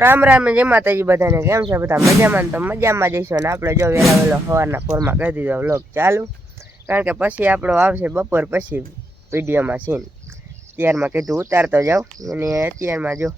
રામ રામ જય માતાજી બધાને, કેમ છે બધા? મજામાં તો મજામાં જઈશું ને આપણે જો વહેલા વહેલો સવારના ફોરમાં કરી દીધો વ્લોગ ચાલુ. કારણ કે પછી આપણો આવશે બપોર પછી વિડીયોમાં સીન. ત્યારમાં કીધું, ઉતારતો જાઉં. અને અત્યારમાં જો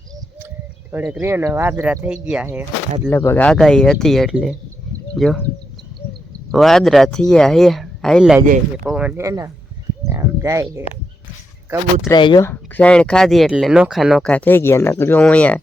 થોડેક રહ્યો વાદરા થઈ ગયા છે આજ લગભગ આગાહી હતી એટલે જો વાદરા થયા હે હાઈલા જાય છે પવન, હે ને? આમ જાય છે કબૂતરાય જો ક્ષણ ખાધી એટલે નોખા નોખા થઈ ગયા જો અહીંયા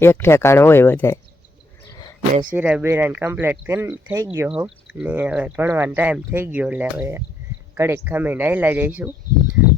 એક ઠેકાણ હોય બધાય. ને સિરાય બિરાન કમ્પ્લીટ થઈ ગયો હોઉં ને હવે ભણવાનો ટાઈમ થઈ ગયો એટલે હવે કડીક ખમીને આયલા જઈશું.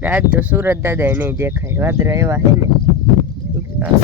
ને આજ તો સુરત દાદાએ નહીં દેખાય. વાદળા એવા હે ને.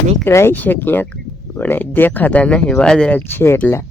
નીકળાય છે ક્યાંક, પણ દેખાતા નહીં. વાદળા છે એટલા.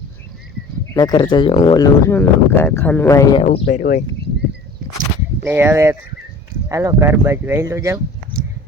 નકર તો જો ઓલું છે ને, કારખાનું અહીંયા ઉપર હોય. એટલે હવે હાલો, ઘર બાજુ વહેલો જાઉં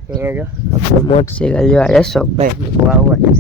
અહીંયા જો, આપણું મોટરસાઇકલ જો આ અશોકભાઈ મૂકવા આવવાનું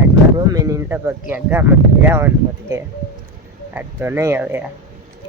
આજ મારું મમ્મીની લગભગ ક્યાંક ગામ જવાનું હતું આજ તો નહીં હવે આ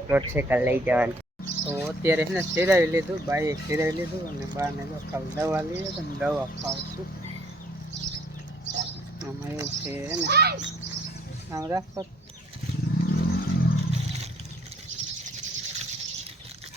મોટરસાઇકલ લઈ જવાનું. તો અત્યારે એને સિરાવી લીધું, બાઈએ સિરાવી લીધું અને બાને જો કાલ દવા લઈએ તો દવા ખાવશું આમાં એવું છે ને? આમ રાખો.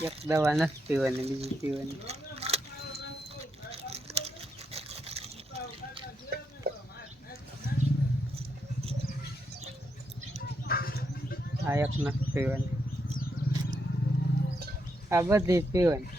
એક દવા નથી પીવાની બીજી પીવાની. આ એક નથી પીવાની. આ બધી પીવાની.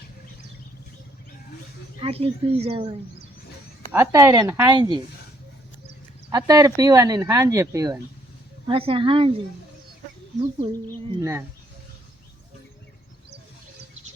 આટલી પી જવાની અત્યારે ને હાંજે. અત્યારે પીવાની ને હાંજે પીવાની. પાછા હાંજે ના.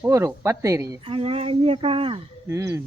પૂરું પતી રહી અને એકા હમ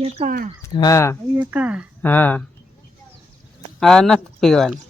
એકા હા એકા હા આ નથી પીવાની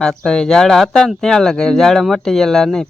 આ તો એ ઝાડા હતા ને ત્યાં લગે ઝાડા મટી ગયેલા નહીં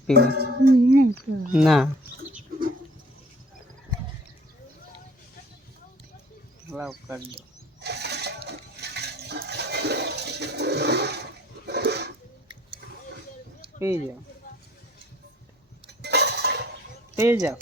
નહીં ના લાવ કરી દો પી જાઓ પી જાઓ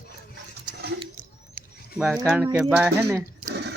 બા, કારણ કે બા હે ને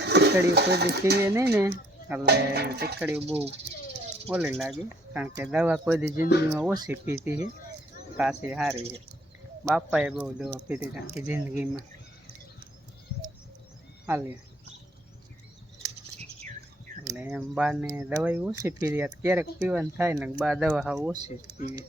ટીકડી કોઈ દી પીવે નહીં ને, એટલે ટીકડી બહુ ઓલી લાગે. કારણ કે દવા કોઈ દી જિંદગીમાં ઓછી પીતી છે પાછી સારી છે બાપાએ બહુ દવા પીતી કારણ કે જિંદગીમાં. હાલી. એટલે એમ બાને દવાઈ ઓછી આ ક્યારેક પીવાનું થાય ને, બા દવા હા ઓછી જ પીવે.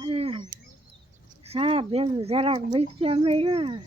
અને સા ભેગું જરાક બચ્ચા મળ્યા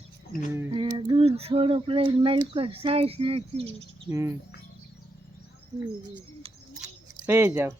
દૂધ થોડુંક લઈ મારી કોઈ સાઈઝ નથી. પી જાવ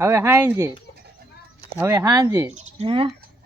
હવે હાંજે. હવે હાંજે. હે?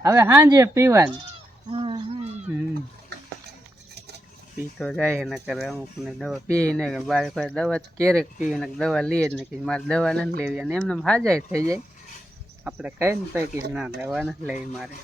હવે હાંજે પીવાનું. હા હા. પી તો જાય ને કરે અમુક ને દવા. પી ને બાર દવા ક્યારેક પીવી ને દવા લઈએ જ નહીં મારે દવા નથી લેવી અને એમને હાજાય થઈ જાય. આપણે કઈ ને કઈ ના દવા નથી લેવી મારે.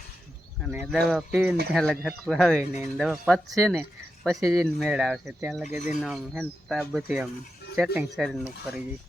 અને દવા પીવીને ત્યાં લગે હરખું આવે નહીં. દવા પચશે ને, પછી જઈને મેળ આવશે. ત્યાં લગે જઈને આમ હે ને બધી આમ સેટિંગ શરીરનું કરી જાય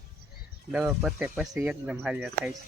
દવા પતે પછી એકદમ હાજર થાય છે.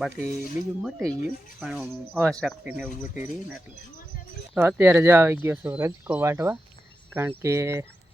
બાકી બીજું મટી ગયું, પણ અશક્તિ ને એવું બધું રહ્યું ને એટલે. તો અત્યારે જો આવી ગયો છું રજકો વાટવા, કારણ કે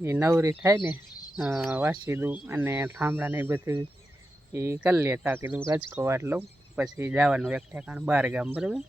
એ નવરી થાય ને વાસી વાસીદું અને થાંભળા ને એ બધું એ કરી લેતા કીધું રજકો વાટ લઉં, પછી જવાનું એક ઠેકાણ બાર ગામ, બરાબર?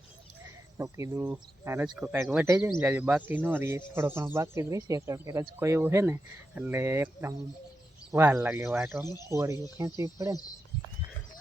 તો કીધું, આ રજકો કાંઈક વઢે જાય ને આજે બાકી ન રહીએ થોડો ઘણો બાકી જ રહેશે, કારણ કે રજકો એવો છે ને, એટલે એકદમ વાર લાગે વાટવામાં. કુંવરીઓ ખેંચવી પડે ને.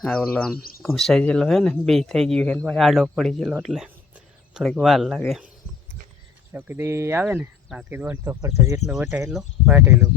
આ ઓલો આમ ઘૂસાઈ ગયેલો છે ને, બે થઈ ગયું છે ભાઈ આડો પડી ગયેલો, એટલે થોડીક વાર લાગે. તો કીધું આવે ને, બાકી વળતો પડતો જેટલો વટે એટલો વાટી લઉં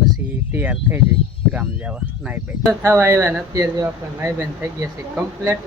પછી તૈયાર થઈ જાય ગામ જવા, નાઈ બેન. થવા આવ્યા ને, અત્યારે જો આપણે નાઈ બેન થઈ ગયા છે કમ્પ્લેટ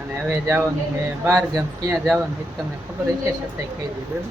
અને હવે જવાનું છે બાર ગામ. ક્યાં જવાનું છે તમને ખબર હશે? છતાંય કહી દીધું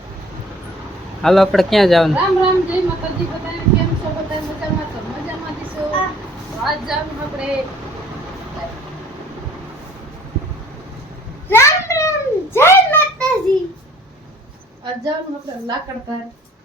હાલો આપણે ક્યાં જવાનું? રામ રામ જય માતાજી બધાને. કેમ છો બધા મજામાં છો? મજામાં દીશો આજ જાવ આપણે. રામ રામ જય માતાજી. આજ જવાનું આપણે લાકડ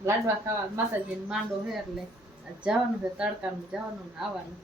લાડવા ખાવા. માતાજી માંડો હે એટલે. આજ જવાનું છે તડકાનું જવાનું ને આવવાનું.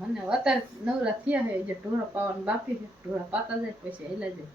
મને અત્યારે નવરા થયા છે જે ઢોરા પાવાનું બાકી છે ઢોરા પાતા જાય પછી હેલા જાય.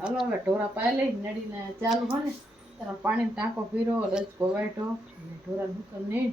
હાલો હવે ઢોરા પાય લઈ નડીને ચાલુ હોય ને તારા પાણી ટાંકો પીરો રજકો અને ઢોરા દુકાન નહીં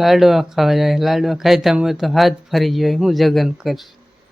લાડવા ખાવા જાય લાડવા ખાઈતા હોય તો હાથ ફરી ગયો હું જગન કરીશ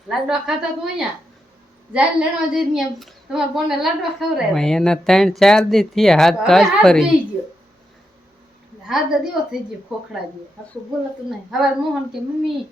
લાડવા ખાતા તો અહીંયા? જાય લડવા જઈને તમારા બોને લાડવા ખવડાવ્યા? એના ત્રણ ચાર દી થયા હાથ તો હાથ ફરી ગયો. હાથ દીવો થઈ ગયો ખોખડા ગયો. આખું બોલતું નહીં? હવે મોહન કે મમ્મી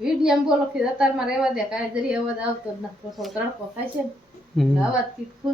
વીડિયો બોલો કે અત્યારમાં રહેવા દે કાંઈ જરી અવાજ આવતો જ નથી. થોડો તડકો થાય છે ને. અવાજ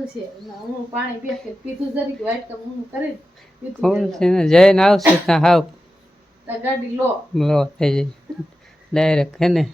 છે. અને હું પાણી બે પીધું જરી કે વાઇટ કપ હું જરા. છે ને જઈને આવશે ત્યાં હાવ. ગાડી લો. લો થઈ જાય. ડાયરેક્ટ હે ને?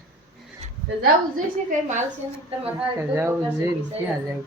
જાવું જોઈશે કઈ માલશે નહીં તમારે જવું જોઈએ ક્યાં જવું?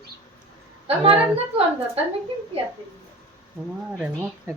તમારે જ નતું તમે કેમ ક્યાં તમારે ગયા? મારે મોક્ષે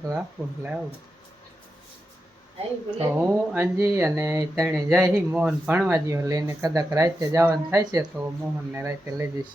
તો હું અંજી અને તણે જાય મોહન ભણવા ગયો લઈને કદાચ રાતે જવાનું થાય છે તો મોહનને રાતે લઈ જઈશ.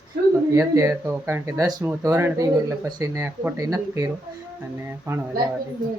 અત્યારે તો કારણ કે દસમું ધોરણ થયું એટલે પછી ને ખોટી નથી કર્યું અને ભણવા જવા દીધું.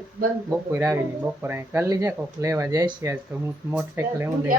બપોર આવીને બપોર અહીં કરી લીધે કોક લેવા જાય છે આજ તો હું મોટરસાઇકલ એવું લઈ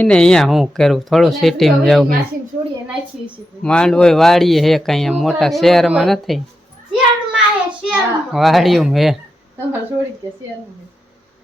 એને અહીંયા હું કરું થોડું સિટીમાં જાઉં માંડવો વાડીએ હે કઈ મોટા શહેરમાં નથી. વાડિયું મેં. તમારે છોડી કે શેરનું છે.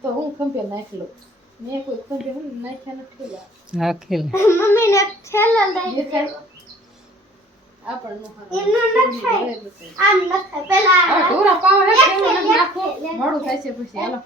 તો હું ખંભે નાખી લઉં. મેં કોઈ ખંભે હું નાખ્યા નથી? આપણને ઢોરા પાવા હે નાખો. મોડું થાય છે પછી હાલો.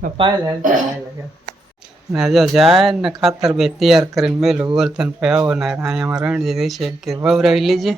તો પાયલા હાલતા પાયલા જો જાય ને ખાતર બે તૈયાર કરીને મેલું વર્તન પે આવો ને અહીંયા રણજી રહેશે કે વવરાવી લીજે.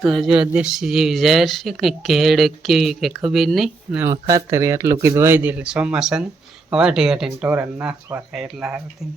તો દેશી જેવી જાહેર છે, કંઈક કેડ કેવી કંઈ ખબર નહીં. અને આમાં ખાતર એટલું કીધું વાઈ દે એટલે ચોમાસાને વાઢી વાટીને ટોરાને નાખવા થાય એટલા હારથી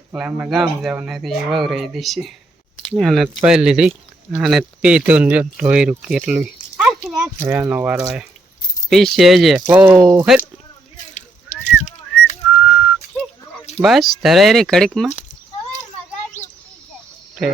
એટલે અમે ગામ જવાના હતી એ વવરાઈ દેશે આને પાઈ લીધી. આને પીધું ને જો ઢોયરું કેટલું હવે આનો વારો આવ્યો પીસે જે ઓ, હે. બસ, ધરાય રે કડીકમાં તે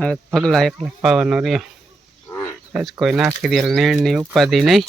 હવે પગલા એકલા પાવાનો રહ્યો. બસ કોઈ નાખી દે નેણની ઉપાધિ નહીં.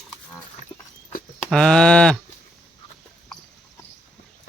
હા.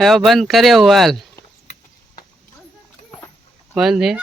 એવો બંધ કર્યો હાલ. બંધ હે?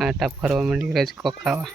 આટા ફરવા માંડી રજકો ખાવા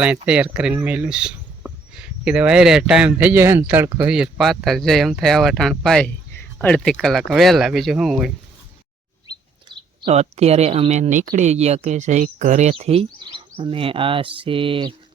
અહીં તૈયાર કરીને મેલું છું. કીધું વાયરે ટાઈમ થઈ ગયો ને તડકો થઈ ગયો પાતર જાય એમ થાય આવા ટાણ પાય અડધી કલાક વહેલા, બીજું શું હોય? તો અત્યારે અમે નીકળી ગયા કે છે ઘરેથી. અને આ છે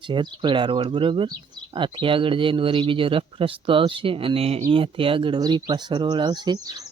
જેતપેડા રોડ, બરાબર? આથી આગળ જઈને વરી બીજો રફ રસ્તો આવશે અને અહીંયાથી આગળ વળી પાછો રોડ આવશે.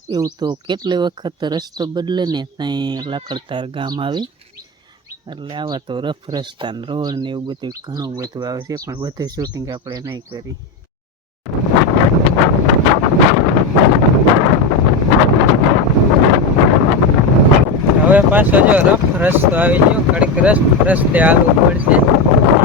એવું તો કેટલી વખત રસ્તો બદલે ને ત્યાં લાકડતાર ગામ આવે. એટલે આવા તો રફ રસ્તા રોડ ને એવું બધું ઘણું બધું આવશે, પણ બધું શૂટિંગ આપણે નહીં કરી. હવે પાછો જો રફ રસ્તો આવી ગયો. ઘડીક રસ રસ્તે આવવું પડશે.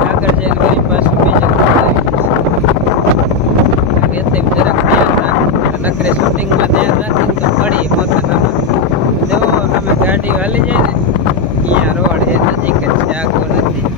આગળ જઈને વળી પાછું બીજો રેતે જરાક ધ્યાન રાખ નકરે શૂટિંગમાં તો અમે ગાડી હાલી જાય ને અહીંયા રોડ એ નજીક જ છે આગળ નથી.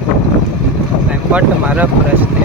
પટમાં રફ રસ્તે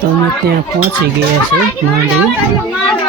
તો અમે ત્યાં પહોંચી ગયા છે માંડવી.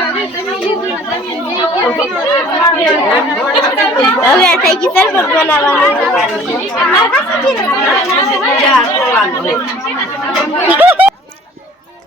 હવે થઈ ગઈ સરબત બનાવવાની.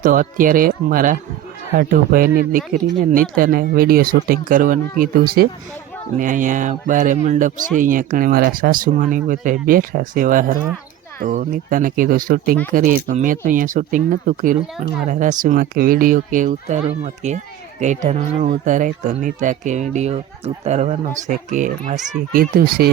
તો અત્યારે મારા હાટુભાઈની દીકરીને નીતાને વીડિયો શૂટિંગ કરવાનું કીધું છે. અને અહીંયા બારે મંડપ છે અહીંયા કણે મારા સાસુમાની બધા બેઠા છે વાહરવા. તો નીતાને કીધું શૂટિંગ કરીએ તો મેં તો અહીંયા શૂટિંગ નહોતું કર્યું, પણ મારા રાશિમાં કે વીડિયો કે ઉતારોમાં કે ગઈઠાનો ન ઉતારાય, તો નીતા કે વીડિયો ઉતારવાનો છે કે માસીએ કીધું છે.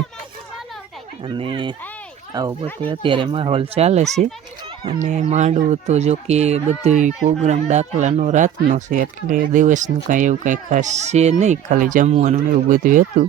અને આવું બધું અત્યારે માહોલ ચાલે છે. અને માંડવું તો જો કે બધું પ્રોગ્રામ દાખલાનો રાતનો છે, એટલે દિવસનું કાંઈ એવું કાંઈ ખાસ છે નહીં, ખાલી જમવાનું એવું બધું હતું.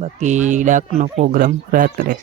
બાકી ડાકનો પ્રોગ્રામ રાત્રે.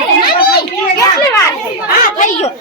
કેટલી વાર હા થઈ ગયો.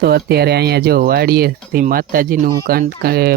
તો અત્યારે અહીંયા જો વાડીએથી માતાજીનું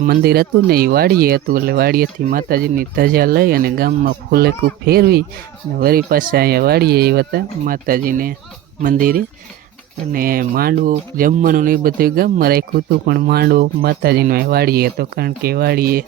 મંદિર હતું ને એ વાડીએ હતું, એટલે વાડીએથી માતાજીની ધજા લઈ અને ગામમાં ફૂલેકું ફેરવી અને વળી પાસે અહીંયા વાડીએ એ હતા માતાજીને મંદિરે. અને માંડવું જમવાનું ને એ બધું ગામમાં રાખ્યું હતું, પણ માંડવું માતાજીનો વાડીએ હતો, કારણ કે વાડીએ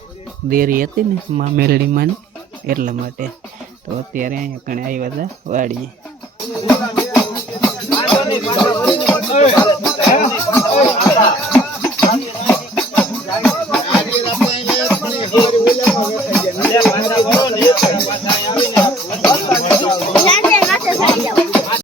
દેરી હતી ને, મા મેલડીમાંની, એટલા માટે. તો અત્યારે અહીંયા કણે આવ્યા હતા વાડીએ